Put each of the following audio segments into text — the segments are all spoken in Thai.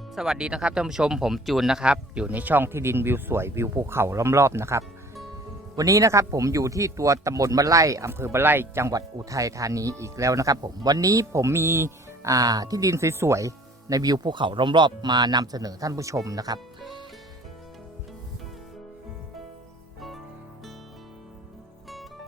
ับสวัสดีนะครับท่านผู้ชมผมจูนนะครับ อยู่ในช่องที่ดินวิวสวยวิวภูเขาล้อมรอบนะครับ วันนี้นะครับผมอยู่ที่ตัวตำบลบ้านไร่อำเภอบ้านไร่จังหวัดอุทัยธานีอีกแล้วนะครับ ผมวันนี้ผมมีที่ดินสวยๆในวิวภูเขาล้อมรอบมานำเสนอท่านผู้ชมนะครับ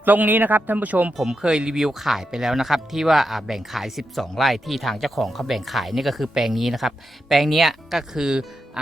ตรงนี้นะครับท่านผู้ชมผมเคยรีวิวขายไปแล้วนะครับ ที่ว่าแบ่งขาย 12 ไร่ที่ทางเจ้าของเขาแบ่งขายนี่ก็คือแปลงนี้นะครับ แปลงนี้ก็คืออ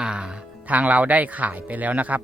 ทางเราได้ขายไปแล้วนะครับ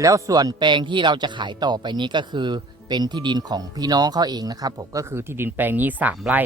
แล้วส่วนแปลงที่เราจะขายต่อไปนี้ก็คือเป็นที่ดินของพี่น้องเขาเองนะครับผมก็คือที่ดินแปลงนี้ 3 ไร่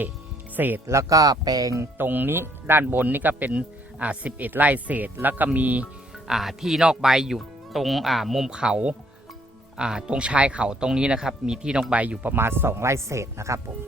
เศษ แล้วก็แปลงตรงนี้ด้านบนนี่ก็เป็นอ่า11 ไร่เศษ แล้วก็มีอ่าที่นอกใบอยู่ตรงอ่ามุมเขา ตรงชายเขาตรงนี้นะครับ มีที่นอกใบอยู่ประมาณ 2 ไร่เศษนะครับผม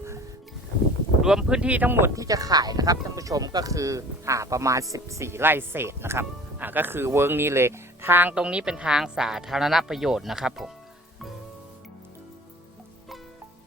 รวมพื้นที่ทั้งหมดที่จะขายนะครับท่านผู้ชมก็คืออ่าประมาณ 14 ไร่เศษนะครับอ่าก็คือเวิร์กนี้เลย ทางตรงนี้เป็นทางสาธารณประโยชน์นะครับผม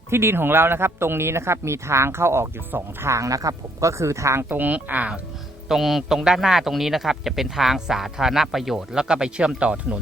ที่ดินของเรานะครับ ตรงนี้นะครับมีทางเข้าออกอยู่สองทางนะครับ ผมก็คือทางตรงอ่าตรงตรงด้านหน้าตรงนี้นะครับ จะเป็นทางสาธารณประโยชน์ แล้วก็ไปเชื่อมต่อถนน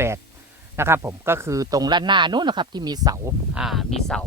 4008 นะครับ ผมก็คือตรงด้านหน้านู้นนะครับ ที่มีเสาอ่ามีเสา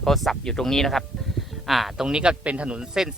โทรศัพท์อยู่ตรงนี้นะครับ อ่า ตรงนี้ก็เป็นถนนเส้น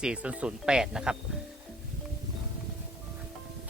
4008 นะครับ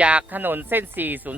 จากถนนเส้น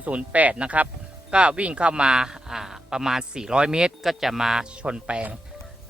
4008 นะครับ ก็วิ่งเข้ามาอ่าประมาณ 400 เมตร ก็จะมาชนแปลง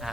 อ่า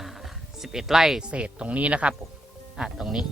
11 ไร่เศษตรงนี้นะครับผมอ่าตรงนี้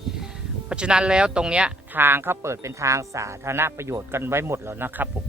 เพราะฉะนั้นแล้วตรงเนี้ยทางเขาเปิดเป็นทางสาธารณประโยชน์กันไว้หมดแล้วนะครับผม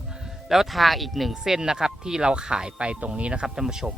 แล้วทางอีกหนึ่งเส้นนะครับที่เราขายไปตรงนี้นะครับท่านผู้ชม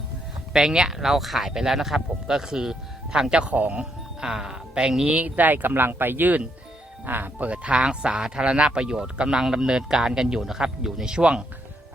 แปลงเนี้ยเราขายไปแล้วนะครับ ผมก็คือทางเจ้าของอ่าแปลงนี้ได้กำลังไปยื่นอ่าเปิดทางสาธารณประโยชน์กำลังดำเนินการกันอยู่นะครับ อยู่ในช่วง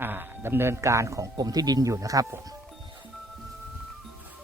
อ่าดำเนินการของกรมที่ดินอยู่นะครับผม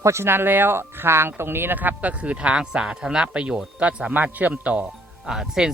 เพราะฉะนั้นแล้วทางตรงนี้นะครับก็คือทางสาธารณประโยชน์ก็สามารถเชื่อมต่ออเส้น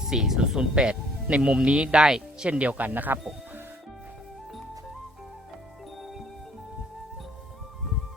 4008 ในมุมนี้ได้เช่นเดียวกันนะครับผม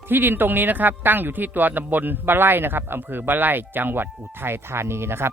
ที่ดินตรงนี้นะครับ ตั้งอยู่ที่ตัวตำบลบ้านไร่นะครับอำเภอบ้านไร่จังหวัดอุทัยธานีนะครับ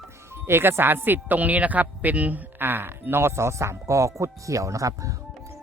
เอกสารสิทธิ์ตรงนี้นะครับ เป็นอ่านสสามกคุดเขียวนะครับ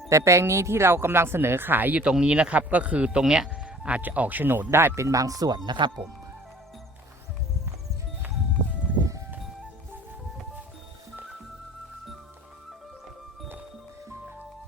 แต่แปลงนี้ที่เรากำลังเสนอขายอยู่ตรงนี้นะครับ ก็คือตรงเนี้ยอาจจะออกโฉนดได้เป็นบางส่วนนะครับผม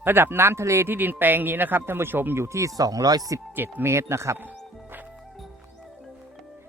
ระดับน้ำทะเลที่ดินแปลงนี้นะครับท่านผู้ชมอยู่ที่ 217 เมตรนะครับ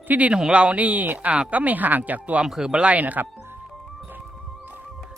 ที่ดินของเรานี่อ่าก็ไม่ห่างจากตัวอำเภอบ้านไร่นะครับ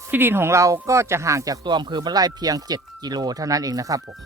ที่ดินของเราก็จะห่างจากตัวอำเภอบ้านไร่เพียง 7 กิโลเท่านั้นเองนะครับผม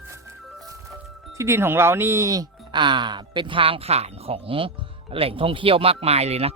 ที่ดินของเรานี่อ่าเป็นทางผ่านของแหล่งท่องเที่ยวมากมายเลยนะ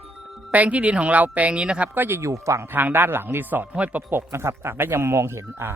แปลงที่ดินของเราแปลงนี้นะครับ ก็จะอยู่ฝั่งทางด้านหลังรีสอร์ทห้วยประปกนะครับอะก็ยังมองเห็นอ่า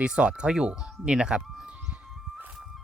รีสอร์ทเขาอยู่นี่นะครับ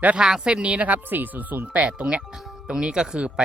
แล้วทางเส้นนี้นะครับ 4008 ตรงเนี้ย ตรงนี้ก็คือไป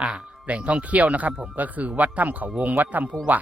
อ่าแหล่งท่องเที่ยวนะครับ ผมก็คือวัดถ้ำเขาวง วัดถ้ำผู้ไหว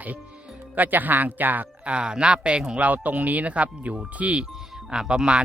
ก็จะห่างจากอ่าหน้าแปลงของเราตรงนี้นะครับ อยู่ที่อ่าประมาณ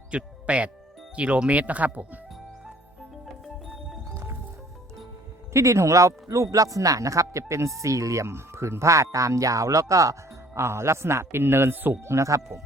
4.8 กิโลเมตรนะครับผมที่ดินของเรารูปลักษณะนะครับจะเป็นสี่เหลี่ยมผืนผ้าตามยาว แล้วก็ลักษณะเป็นเนินสูงนะครับผม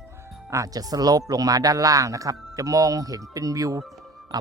อาจจะสโลปลงมาด้านล่างนะครับ จะมองเห็นเป็นวิว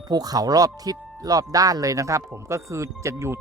ภูเขารอบทิศรอบด้านเลยนะครับ ผมก็คือจะอยู่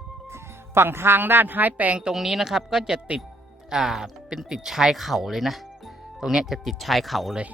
ฝั่งทางด้านท้ายแปลงตรงนี้นะครับ ก็จะติดอ่าเป็นติดชายเขาเลยนะ ตรงนี้จะติดชายเขาเลย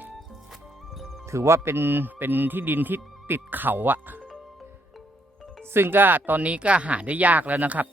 ถือว่าเป็นเป็นที่ดินที่ติดเขาอะซึ่งก็ตอนนี้ก็หาได้ยากแล้วนะครับ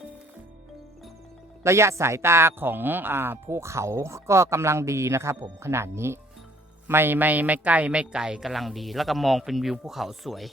ระยะสายตาของอภูเขาก็กำลังดีนะครับ ผมขนาดนี้ ไม่ไม่ไม่ใกล้ไม่ไกลกำลังดี แล้วก็มองเป็นวิวภูเขาสวย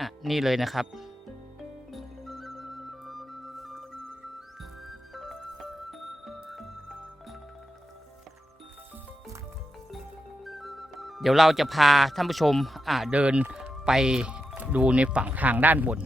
อะ นี่เลยนะครับ เดี๋ยวเราจะพาท่านผู้ชมอ่าเดินไปดูในฝั่งทางด้านบน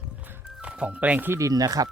ของแปลงที่ดินนะครับ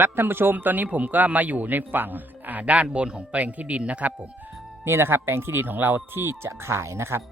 ครับท่านผู้ชมตอนนี้ผมก็มาอยู่ในฝั่งด้านบนของแปลงที่ดินนะครับผมนี่นะครับแปลงที่ดินของเราที่จะขายนะครับ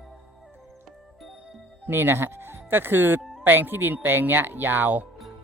นี่นะฮะก็คือแปลงที่ดินแปลงเนี้ยยาว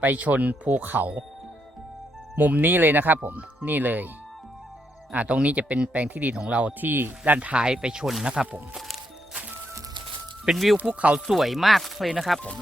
ไปชนภูเขา มุมนี้เลยนะครับผมนี่เลยอ่าตรงนี้จะเป็นแปลงที่ดินของเราที่ด้านท้ายไปชนนะครับผม เป็นวิวภูเขาสวยมากเลยนะครับผม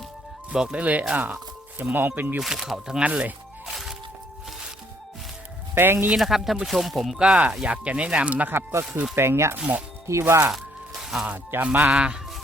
บอกได้เลยอ่าจะมองเป็นวิวภูเขาทั้งนั้นเลย ลงนี้นะครับท่านผู้ชมผมก็อยากจะแนะนำนะครับ ก็คือแปลงเนี้ยเหมาะที่ว่าาจะมา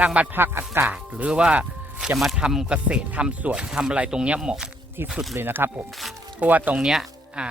ตั้งบ้านพักอากาศ หรือว่าจะมาทำเกษตรทำสวนทำอะไรตรงเนี้ยเหมาะที่สุดเลยนะครับผมเพราะว่าตรงเนี้ยอา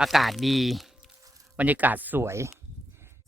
อากาศดี บรรยากาศสวย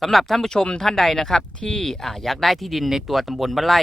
สำหรับท่านผู้ชมท่านใดนะครับ ที่ออยากได้ที่ดินในตัวตำบลบ้านไร่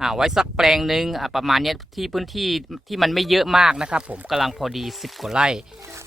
อ่าไว้สักแปลงหนึ่งอ่าประมาณนี้ที่พื้นที่ที่มันไม่เยอะมากนะครับ ผมกำลังพอดี 10 กว่าไร่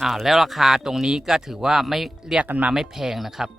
อ่าแล้วราคาตรงนี้ก็ถือว่าไม่เรียกกันมาไม่แพงนะครับ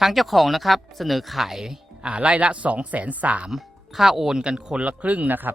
ทางเจ้าของนะครับเสนอขายอ่าไร่ละ2องแสนสามค่าโอนกันคนละครึ่งนะครับ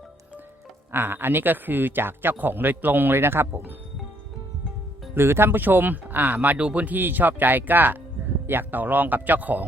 อ่าอันนี้ก็คือจากเจ้าของโดยตรงเลยนะครับผม หรือท่านผู้ชมอ่ามาดูพื้นที่ชอบใจก็อยากต่อรองกับเจ้าของ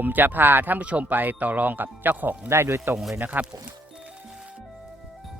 ผมจะพาท่านผู้ชมไปต่อรองกับเจ้าของได้โดยตรงเลยนะครับผม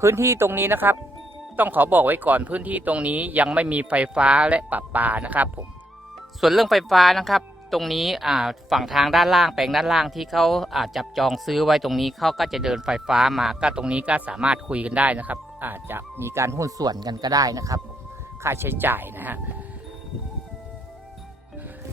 พื้นที่ตรงนี้นะครับ ต้องขอบอกไว้ก่อนพื้นที่ตรงนี้ยังไม่มีไฟฟ้าและปรับปานะครับ ผม ส่วนเรื่องไฟฟ้านะครับ ตรงนี้ฝั่งทางด้านล่างแปลงด้านล่างที่เขาอาจับจองซื้อไว้ตรงนี้เขาก็จะเดินไฟฟ้ามาก็ตรงนี้ก็สามารถคุยกันได้นะครับ อาจจะมีการหุ้นส่วนกันก็ได้นะครับ ค่าใช้จ่ายนะฮะ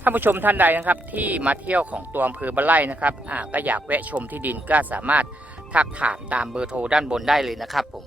ท่านผู้ชมท่านใดนะครับที่มาเที่ยวของตัวอำเภอบ้านไร่นะครับอ่าก็อยากแวะชมที่ดินก็สามารถทักถามตามเบอร์โทรด้านบนได้เลยนะครับผม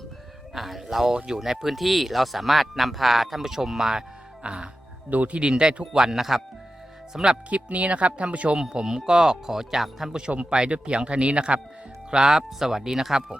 อ่าเราอยู่ในพื้นที่เราสามารถนำพาท่านผู้ชมมาอ่าดูที่ดินได้ทุกวันนะครับสำหรับคลิปนี้นะครับท่านผู้ชมผมก็ขอจากท่านผู้ชมไปด้วยเพียงเท่านี้นะครับ ครับ สวัสดีนะครับผม